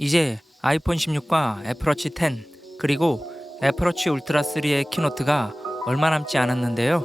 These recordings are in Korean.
이제 아이폰 16과 애플워치 10 그리고 애플워치 울트라 3의 키노트가 얼마 남지 않았는데요.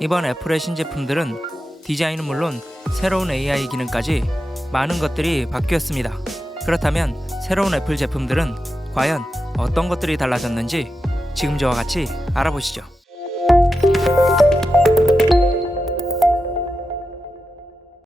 이번 애플의 신제품들은 디자인은 물론 새로운 AI 기능까지 많은 것들이 바뀌었습니다. 그렇다면 새로운 애플 제품들은 과연 어떤 것들이 달라졌는지 지금 저와 같이 알아보시죠.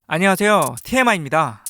안녕하세요. TMI입니다.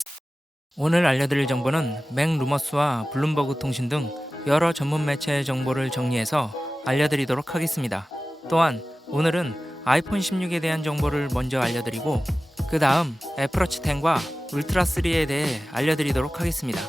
오늘 알려드릴 정보는 맥루머스와 블룸버그 통신 등 여러 전문 매체의 정보를 정리해서 알려드리도록 하겠습니다. 또한 오늘은 아이폰 16에 대한 정보를 먼저 알려드리고 그 다음 애플워치 10과 울트라 3에 대해 알려드리도록 하겠습니다.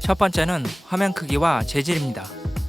첫 번째는 화면 크기와 재질입니다.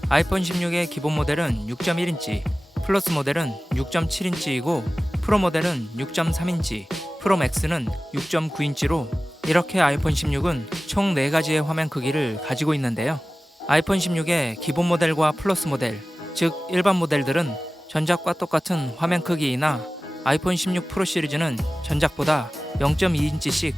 아이폰 16의 기본 모델은 6.1인치, 플러스 모델은 6.7인치이고 프로 모델은 6.3인치, 프로 맥스는 6.9인치로 이렇게 아이폰 16은 총 4가지의 화면 크기를 가지고 있는데요. 아이폰 16의 기본 모델과 플러스 모델, 즉 일반 모델들은 전작과 똑같은 화면 크기이나 아이폰 16 프로 시리즈는 전작보다 0.2인치씩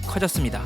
커졌습니다.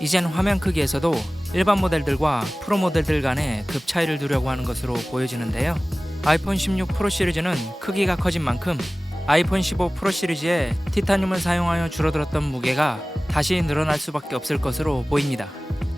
이젠 화면 크기에서도 일반 모델들과 프로 모델들 간의 급 차이를 두려고 하는 것으로 보여지는데요. 아이폰 16 프로 시리즈는 크기가 커진 만큼 아이폰 15 프로 시리즈의 티타늄을 사용하여 줄어들었던 무게가 다시 늘어날 수밖에 없을 것으로 보입니다.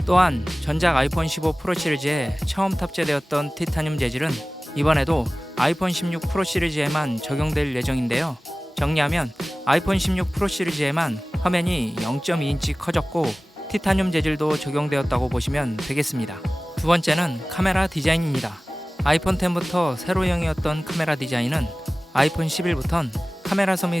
또한 전작 아이폰 15 프로 시리즈에 처음 탑재되었던 티타늄 재질은 이번에도 아이폰 16 프로 시리즈에만 적용될 예정인데요. 정리하면 아이폰 16 프로 시리즈에만 화면이 0.2인치 커졌고 티타늄 재질도 적용되었다고 보시면 되겠습니다. 두 번째는 카메라 디자인입니다. 아이폰 10부터 세로형이었던 카메라 디자인은 아이폰 11부턴 카메라 섬이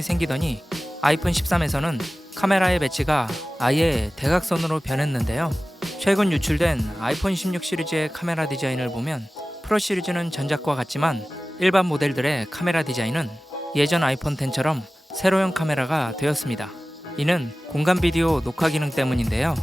생기더니 아이폰 13에서는 카메라의 배치가 아예 대각선으로 변했는데요. 최근 유출된 아이폰 16 시리즈의 카메라 디자인을 보면 프로 시리즈는 전작과 같지만 일반 모델들의 카메라 디자인은 예전 아이폰 10처럼 세로형 카메라가 되었습니다. 이는 공간 비디오 녹화 기능 때문인데요.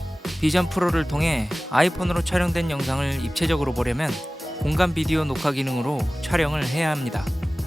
비전 프로를 통해 아이폰으로 촬영된 영상을 입체적으로 보려면 공간 비디오 녹화 기능으로 촬영을 해야 합니다.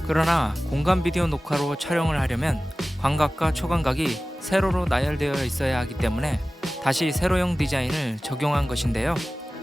그러나 공간 비디오 녹화로 촬영을 하려면 광각과 초광각이 세로로 나열되어 있어야 하기 때문에 다시 세로형 디자인을 적용한 것인데요.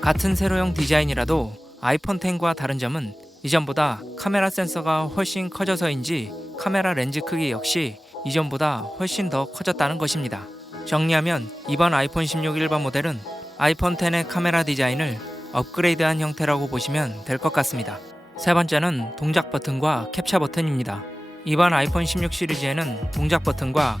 같은 세로형 디자인이라도 아이폰 10과 다른 점은 이전보다 카메라 센서가 훨씬 커져서인지 카메라 렌즈 크기 역시 이전보다 훨씬 더 커졌다는 것입니다. 정리하면 이번 아이폰 16 일반 모델은 아이폰 10의 카메라 디자인을 업그레이드한 형태라고 보시면 될 것 같습니다. 세 번째는 동작 버튼과 캡처 버튼입니다. 이번 아이폰 16 시리즈에는 동작 버튼과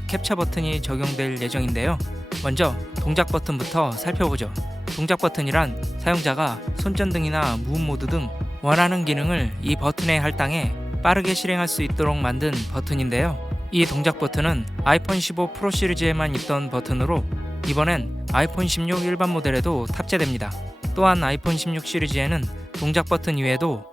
캡처 버튼이 적용될 예정인데요. 먼저 동작 버튼부터 살펴보죠. 동작 버튼이란 사용자가 손전등이나 무음 모드 등 원하는 기능을 이 버튼에 할당해 빠르게 실행할 수 있도록 만든 버튼인데요. 이 동작 버튼은 아이폰 15 프로 시리즈에만 있던 버튼으로 이번엔 아이폰 16 일반 모델에도 탑재됩니다. 또한 아이폰 16 시리즈에는 동작 버튼 이외에도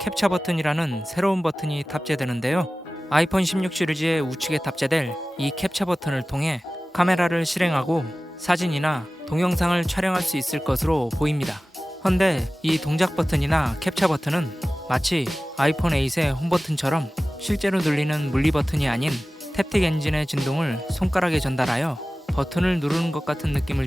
캡처 버튼이라는 새로운 버튼이 탑재되는데요. 아이폰 16 시리즈의 우측에 탑재될 이 캡처 버튼을 통해 카메라를 실행하고 사진이나 동영상을 촬영할 수 있을 것으로 보입니다. 헌데 이 동작 버튼이나 캡처 버튼은 마치 아이폰 8의 홈 버튼처럼 실제로 눌리는 물리 버튼이 아닌 탭틱 엔진의 진동을 손가락에 전달하여 버튼을 누르는 것 같은 느낌을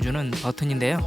주는 버튼인데요.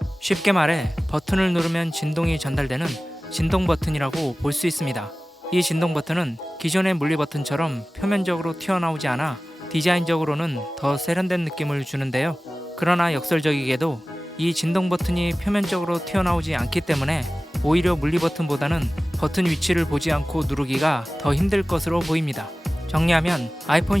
쉽게 말해 버튼을 누르면 진동이 전달되는 진동 버튼이라고 볼 수 있습니다. 이 진동 버튼은 기존의 물리 버튼처럼 표면적으로 튀어나오지 않아 디자인적으로는 더 세련된 느낌을 주는데요. 그러나 역설적이게도 이 진동 버튼이 표면적으로 튀어나오지 않기 때문에 오히려 물리 버튼보다는 버튼 위치를 보지 않고 누르기가 더 힘들 것으로 보입니다. 정리하면 아이폰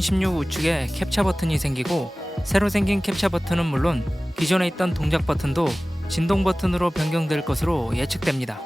16 우측에 캡처 버튼이 생기고 새로 생긴 캡처 버튼은 물론 기존에 있던 동작 버튼도 진동 버튼으로 변경될 것으로 예측됩니다.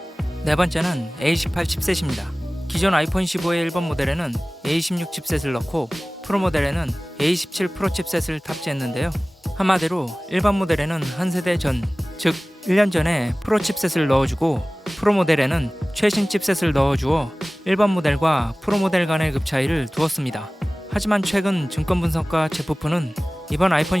네 번째는 A18 칩셋입니다. 기존 아이폰 15의 1번 모델에는 A16 칩셋을 넣고 프로 모델에는 A17 프로 칩셋을 탑재했는데요. 한마디로 일반 모델에는 한 세대 전, 즉 1년 전에 프로 칩셋을 넣어주고 프로 모델에는 최신 칩셋을 넣어주어 일반 모델과 프로 모델 간의 급 차이를 두었습니다. 하지만 최근 증권 분석가 제프프는 이번 아이폰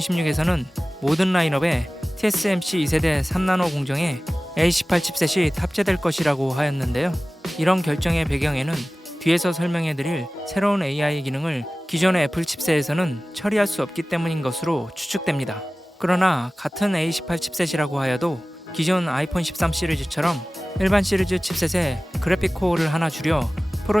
16에서는 모든 라인업에 TSMC 2세대 3나노 공정에 A18 칩셋이 탑재될 것이라고 하였는데요. 이런 결정의 배경에는 뒤에서 설명해드릴 새로운 AI 기능을 기존의 애플 칩셋에서는 처리할 수 없기 때문인 것으로 추측됩니다. 그러나 같은 A18 칩셋이라고 하여도 기존 아이폰 13 시리즈처럼 일반 시리즈 칩셋에 그래픽 코어를 하나 줄여 프로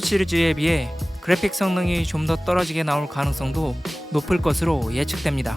시리즈에 비해 그래픽 성능이 좀 더 떨어지게 나올 가능성도 높을 것으로 예측됩니다.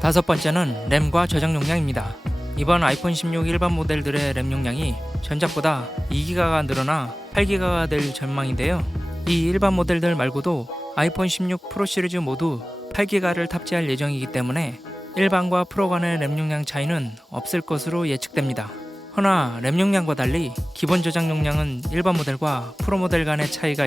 다섯 번째는 램과 저장 용량입니다. 이번 아이폰 16 일반 모델들의 램 용량이 전작보다 2기가가 늘어나 8기가가 될 전망인데요. 이 일반 모델들 말고도 아이폰 16 프로 시리즈 모두 8기가를 탑재할 예정이기 때문에 일반과 프로 간의 램 용량 차이는 없을 것으로 예측됩니다. 허나 램 용량과 달리 기본 저장 용량은 일반 모델과 프로 모델 간의 차이가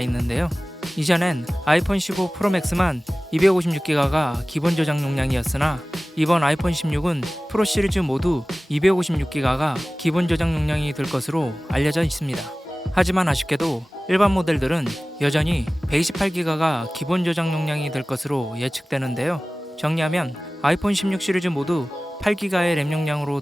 있는데요. 이전엔 아이폰 15 프로 맥스만 256기가가 기본 저장 용량이었으나 이번 아이폰 16은 프로 시리즈 모두 256기가가 기본 저장 용량이 될 것으로 알려져 있습니다. 하지만 아쉽게도 일반 모델들은 여전히 128기가가 기본 저장 용량이 될 것으로 예측되는데요. 정리하면 아이폰 16 시리즈 모두 8기가의 램 용량으로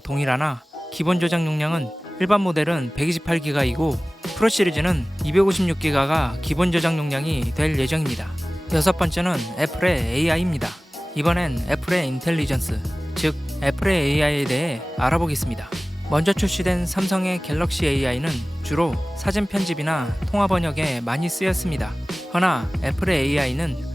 동일하나 기본 저장 용량은 일반 모델은 128기가이고 프로 시리즈는 256기가가 기본 저장 용량이 될 예정입니다. 여섯 번째는 애플의 AI입니다. 이번엔 애플의 인텔리전스, 즉 애플의 AI에 대해 알아보겠습니다. 먼저 출시된 삼성의 갤럭시 AI는 주로 사진 편집이나 통화 번역에 많이 쓰였습니다. 허나 애플의 AI는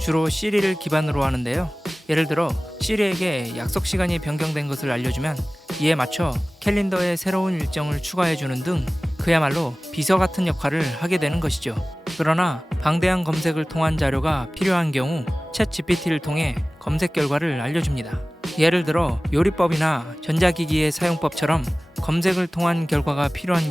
주로 시리를 기반으로 하는데요. 예를 들어 시리에게 약속 시간이 변경된 것을 알려주면 이에 맞춰 캘린더에 새로운 일정을 추가해주는 등 그야말로 비서 같은 역할을 하게 되는 것이죠. 그러나 방대한 검색을 통한 자료가 필요한 경우 챗 GPT를 통해 검색 결과를 알려줍니다. 예를 들어 요리법이나 전자기기의 사용법처럼 검색을 통한 결과가 필요한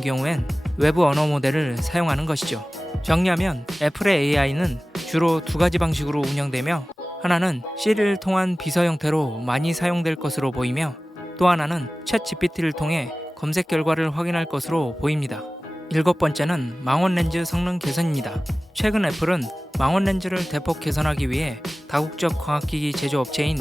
경우엔 외부 언어 모델을 사용하는 것이죠. 정리하면 애플의 AI는 주로 두 가지 방식으로 운영되며 하나는 시리를 통한 비서 형태로 많이 사용될 것으로 보이며 또 하나는 챗 GPT를 통해 검색 결과를 확인할 것으로 보입니다. 일곱 번째는 망원 렌즈 성능 개선입니다. 최근 애플은 망원 렌즈를 대폭 개선하기 위해 다국적 광학기기 제조업체인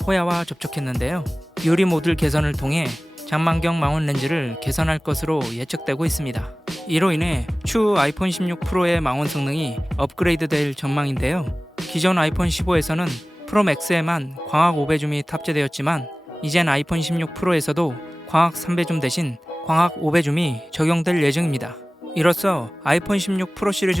호야와 접촉했는데요. 유리 모듈 개선을 통해 장만경 망원 렌즈를 개선할 것으로 예측되고 있습니다. 이로 인해 추후 아이폰 16 프로의 망원 성능이 업그레이드 될 전망인데요. 기존 아이폰 15에서는 프로 맥스에만 광학 5배줌이 탑재되었지만 이젠 아이폰 16 프로에서도 광학 3배줌 대신 광학 5배줌이 적용될 예정입니다. 이로써 아이폰 16 프로 시리즈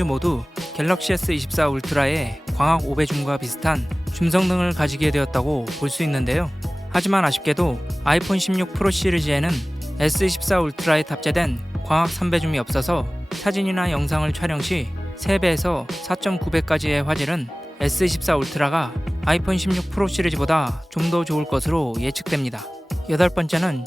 모두 갤럭시 S24 울트라의 광학 5배줌과 비슷한 줌 성능을 가지게 되었다고 볼 수 있는데요. 하지만 아쉽게도 아이폰 16 프로 시리즈에는 S24 울트라에 탑재된 광학 3배 줌이 없어서 사진이나 영상을 촬영 시 3배에서 4.9배까지의 화질은 S24 울트라가 아이폰 16 프로 시리즈보다 좀 더 좋을 것으로 예측됩니다. 여덟 번째는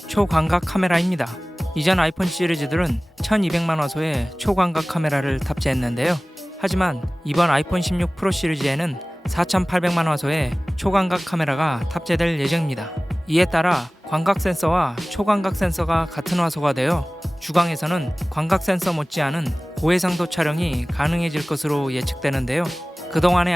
초광각 카메라입니다. 이전 아이폰 시리즈들은 1200만 화소의 초광각 카메라를 탑재했는데요. 하지만 이번 아이폰 16 프로 시리즈에는 4800만 화소의 초광각 카메라가 탑재될 예정입니다. 이에 따라 광각 센서와 초광각 센서가 같은 화소가 되어 주광에서는 광각 센서 못지않은 고해상도 촬영이 가능해질 것으로 예측되는데요. 그동안의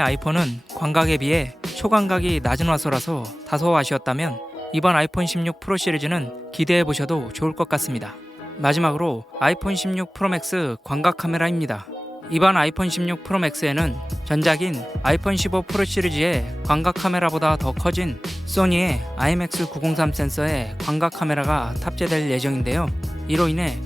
아이폰은 광각에 비해 초광각이 낮은 화소라서 다소 아쉬웠다면 이번 아이폰 16 프로 시리즈는 기대해 보셔도 좋을 것 같습니다. 마지막으로 아이폰 16 프로 맥스 광각 카메라입니다. 이번 아이폰 16 프로 맥스에는 전작인 아이폰 15 프로 시리즈의 광각 카메라보다 더 커진 소니의 IMX903 센서의 광각 카메라가 탑재될 예정인데요. 이로 인해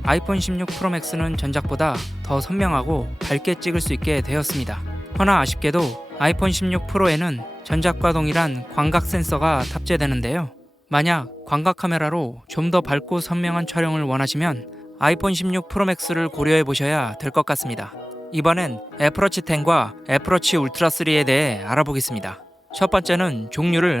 아이폰 16 프로 맥스는 전작보다 더 선명하고 밝게 찍을 수 있게 되었습니다. 허나 아쉽게도 아이폰 16 프로에는 전작과 동일한 광각 센서가 탑재되는데요. 만약 광각 카메라로 좀 더 밝고 선명한 촬영을 원하시면 아이폰 16 프로 맥스를 고려해 보셔야 될 것 같습니다. 이번엔 애플워치 10과 애플워치 울트라 3에 대해 알아보겠습니다. 첫 번째는 종류를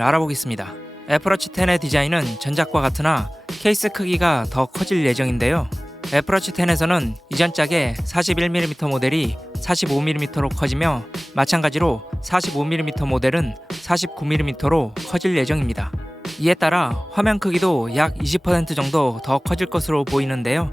알아보겠습니다. 애플워치 10의 디자인은 전작과 같으나 케이스 크기가 더 커질 예정인데요. 애플워치 10에서는 이전 짝의 41mm 모델이 45mm로 커지며 마찬가지로 45mm 모델은 49mm로 커질 예정입니다. 이에 따라 화면 크기도 약 20% 정도 더 커질 것으로 보이는데요.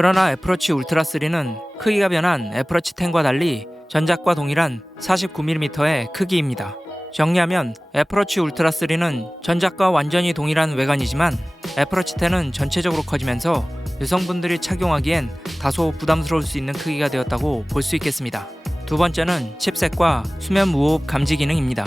그러나 애플워치 울트라 3는 크기가 변한 애플워치 10과 달리 전작과 동일한 49mm의 크기입니다. 정리하면 애플워치 울트라 3는 전작과 완전히 동일한 외관이지만 애플워치 10은 전체적으로 커지면서 여성분들이 착용하기엔 다소 부담스러울 수 있는 크기가 되었다고 볼 수 있겠습니다. 두 번째는 칩셋과 수면 무호흡 감지 기능입니다.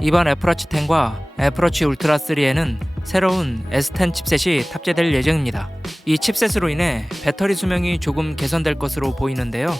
이번 애플워치 10과 애플워치 울트라 3에는 새로운 S10 칩셋이 탑재될 예정입니다. 이 칩셋으로 인해 배터리 수명이 조금 개선될 것으로 보이는데요.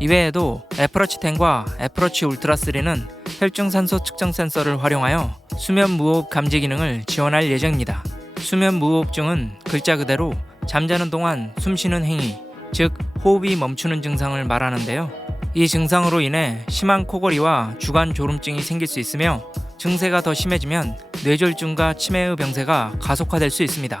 이외에도 애플워치 10과 애플워치 울트라 3는 혈중 산소 측정 센서를 활용하여 수면 무호흡 감지 기능을 지원할 예정입니다. 수면 무호흡증은 글자 그대로 잠자는 동안 숨 쉬는 행위, 즉 호흡이 멈추는 증상을 말하는데요. 이 증상으로 인해 심한 코골이와 주간 졸음증이 생길 수 있으며 증세가 더 심해지면 뇌졸중과 치매의 병세가 가속화될 수 있습니다.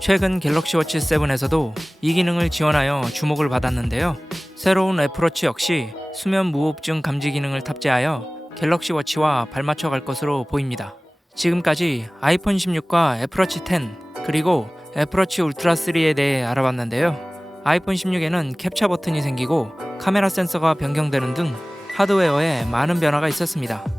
최근 갤럭시 워치 7에서도 이 기능을 지원하여 주목을 받았는데요. 새로운 애플워치 역시 수면 무호흡증 감지 기능을 탑재하여 갤럭시 워치와 발맞춰 갈 것으로 보입니다. 지금까지 아이폰 16과 애플워치 10 그리고 애플워치 울트라 3에 대해 알아봤는데요. 아이폰 16에는 캡처 버튼이 생기고 카메라 센서가 변경되는 등 하드웨어에 많은 변화가 있었습니다.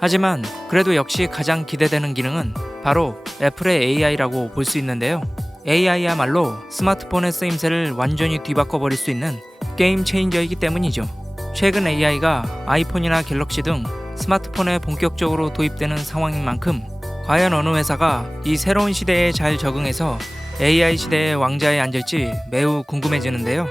하지만 그래도 역시 가장 기대되는 기능은 바로 애플의 AI라고 볼 수 있는데요. AI야말로 스마트폰의 쓰임새를 완전히 뒤바꿔 버릴 수 있는 게임 체인저이기 때문이죠. 최근 AI가 아이폰이나 갤럭시 등 스마트폰에 본격적으로 도입되는 상황인 만큼 과연 어느 회사가 이 새로운 시대에 잘 적응해서 AI 시대의 왕자에 앉을지 매우 궁금해지는데요.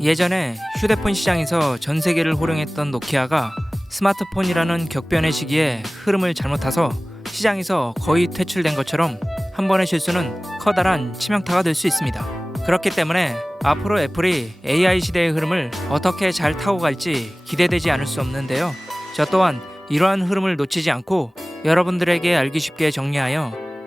예전에 휴대폰 시장에서 전 세계를 호령했던 노키아가 스마트폰이라는 격변의 시기에 흐름을 잘못 타서 시장에서 거의 퇴출된 것처럼 한 번의 실수는 커다란 치명타가 될 수 있습니다. 그렇기 때문에 앞으로 애플이 AI 시대의 흐름을 어떻게 잘 타고 갈지 기대되지 않을 수 없는데요. 저 또한 이러한 흐름을 놓치지 않고 여러분들에게 알기 쉽게 정리하여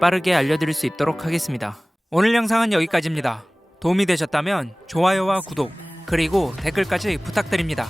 빠르게 알려드릴 수 있도록 하겠습니다. 오늘 영상은 여기까지입니다. 도움이 되셨다면 좋아요와 구독 그리고 댓글까지 부탁드립니다.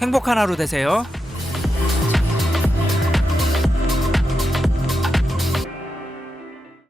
행복한 하루 되세요.